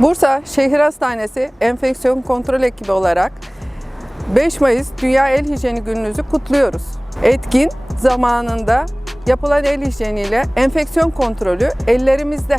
da şehir hastanesi enfeksiyon kontrol ekibi olarak 5 Mayıs Dünya El Hijyeni Gününüzü kutluyoruz. Etkin zamanında yapılan el hijyeniyle enfeksiyon kontrolü ellerimizde.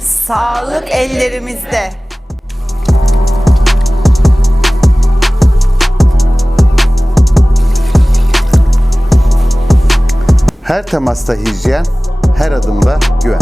Sağlık ellerimizde. Her temasta hijyen, her adımda güven.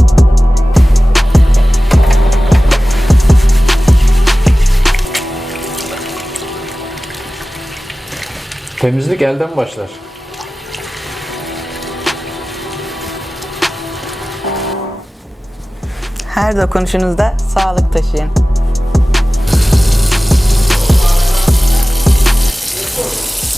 Temizlik elden başlar. Her dokunuşunuzda sağlık taşıyın.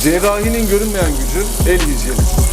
Cerrahinin görünmeyen gücü el hijyeni.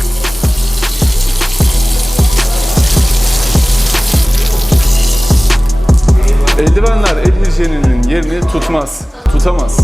Eldivenler el hijyeninin yerini tutmaz, tutamaz.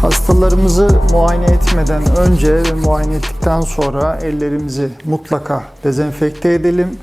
Hastalarımızı muayene etmeden önce ve muayene ettikten sonra ellerimizi mutlaka dezenfekte edelim.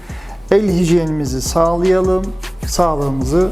El hijyenimizi sağlayalım, sağlığımızı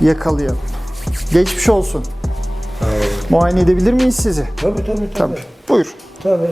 yakalayalım. Geçmiş olsun. Muayene edebilir miyiz sizi? Tabii tabii tabii. Tabii. Buyur. Tabii.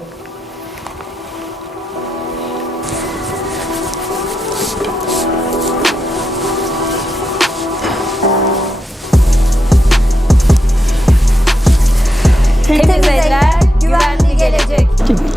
Temiz eller, güvenli gelecek.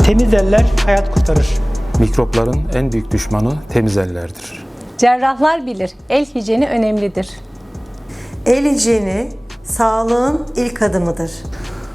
Temiz eller hayat kurtarır. Mikropların en büyük düşmanı temiz ellerdir. Cerrahlar bilir, el hijyeni önemlidir. El hijyeni sağlığın ilk adımıdır.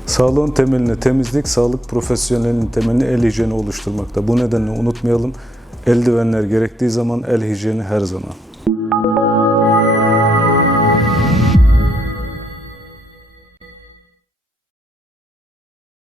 Sağlığın temelini temizlik, sağlık profesyonelinin temelini el hijyeni oluşturmakta. Bu nedenle unutmayalım, eldivenler gerektiği zaman el hijyeni her zaman.